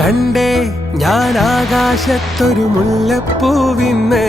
കണ്ടേ ഞാൻ ആകാശത്തൊരു മുല്ലപ്പൂവിന്ന്.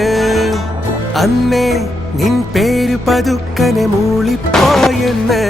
അന്നേ നിൻ പേര് പതുക്കനെ മൂളിപ്പോയെന്ന്.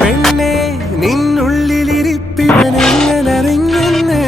പെണ്ണെ നിന്നുള്ളിലിരിപ്പിവനെങ്ങനറിഞ്ഞെന്ന്.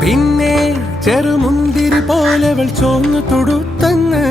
പിന്നെ ചെറുമുന്തിരി പോലെവൾ ചോന്നു തൊടുത്തന്ന്.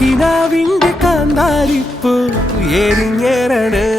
കിനാവിന്റെ കാന്താരിപ്പ് എരിഞ്ഞേറണ്.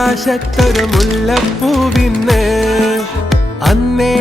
ആകാശത്തൊരു മുല്ലപ്പൂവിന്ന് അന്നേ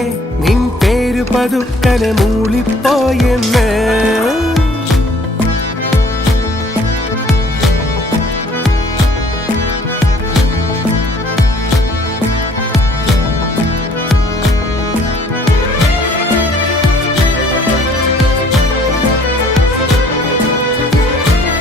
നിൻ പേര് പതുക്കനെ മൂളിപ്പോയെന്ന്.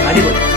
അടിപൊളി.